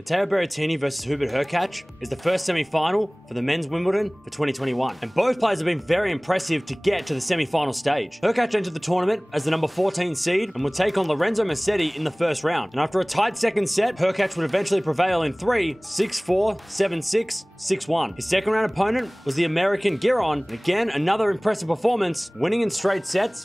Matteo Berrettini versus Hubert Hurkacz is the first semi-final for the men's Wimbledon for 2021, and both players have been very impressive to get to the semi-final stage. Hurkacz entered the tournament as the number 14 seed and would take on Lorenzo Musetti in the first round, and after a tight second set, Hurkacz would eventually prevail in 3, 6-4, 7-6, 6-1. His second round opponent was the American Giron, and again, another impressive performance, winning in straight sets,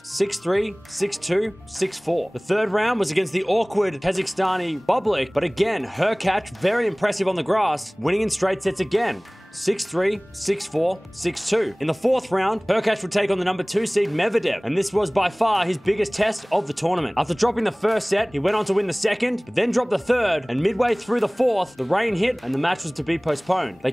6-3, 6-2, 6-4. The third round was against the awkward Kazakhstani Bublik, but again, Hurkacz very impressive on the grass, winning in straight sets again. 6-3, 6-4, 6-2. In the fourth round, Hurkacz would take on the number two seed Medvedev, and this was by far his biggest test of the tournament. After dropping the first set, he went on to win the second, but then dropped the third, and midway through the fourth, the rain hit and the match was to be postponed. They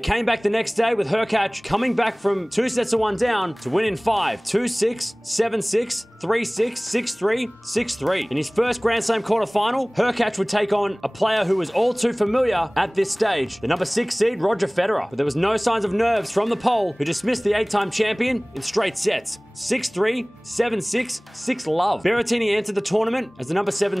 came back the next day with Hurkacz coming back from two sets to one down to win in five, 2-6, 7-6, 3-6, 6-3, 6-3. In his first Grand Slam quarterfinal, Hurkacz would take on a player who was all too familiar at this stage, the number six seed Roger Federer, but there was no signs of nerves from the Pole, who dismissed the eight-time champion in straight sets. 6-3, 7-6, 6-love. Berrettini entered the tournament as the number 7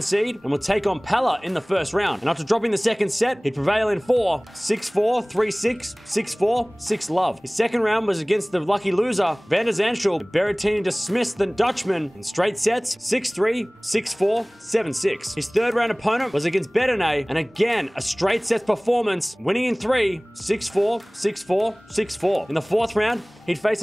seed and will take on Pella in the first round. And after dropping the second set, he'd prevail in 4, 6-4, 3-6, 6-4, 6-love. His second round was against the lucky loser, Van der Zandschulp. Berrettini dismissed the Dutchman in straight sets, 6-3, 6-4, 7-6. His third round opponent was against Bedene, and again, a straight sets performance, winning in 3, 6-4, 6-4, 6-4. In the fourth round, he'd face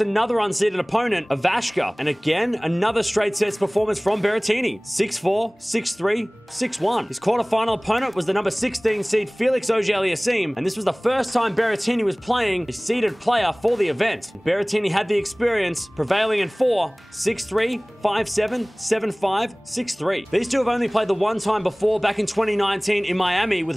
another unseeded opponent, Ivashka, and again, another straight sets performance from Berrettini. 6-4, 6-3, 6-1. His quarterfinal opponent was the number 16 seed Felix Auger-Aliassime, and this was the first time Berrettini was playing a seeded player for the event. Berrettini had the experience, prevailing in 4, 6-3, 5-7, 7-5, 6-3. These two have only played the one time before back in 2019 in Miami, with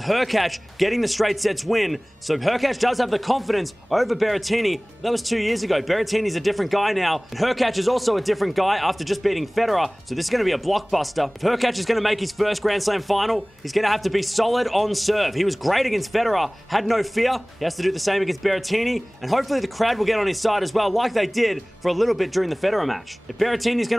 Hurkacz getting the straight sets win, so Hurkacz does have the confidence over Berrettini. That was two years ago. Berrettini's a different guy now, and Hurkacz is also a different guy after just beating Federer, so this is going to be a blockbuster. If Hurkacz is going to make his first Grand Slam final, he's going to have to be solid on serve. He was great against Federer, had no fear. He has to do the same against Berrettini, and hopefully the crowd will get on his side as well, like they did for a little bit during the Federer match. If Berrettini's going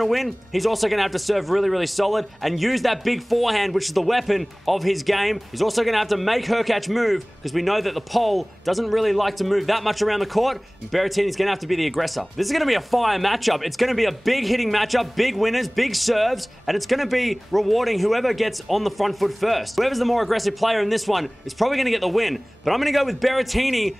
to win, he's also going to have to serve really, really solid and use that big forehand, which is the weapon of his game. He's also going to have to make Hurkacz move, because we know that the Pole doesn't really like to move that much around the court, and Berrettini's going to have to be the aggressor. This is going to be a fire matchup. It's going to be a big hitting matchup, big winners, big serves, and it's going to be rewarding whoever gets on the front foot first. Whoever's the more aggressive player in this one is probably going to get the win, but I'm going to go with Berrettini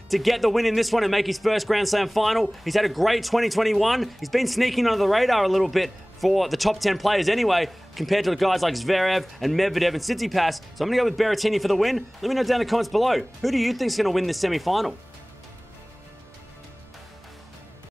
to get the win in this one and make his first Grand Slam final. He's had a great 2021. He's been sneaking under the radar a little bit for the top 10 players anyway, compared to the guys like Zverev and Medvedev and Tsitsipas. So I'm going to go with Berrettini for the win. Let me know down in the comments below, who do you think is going to win this semi-final?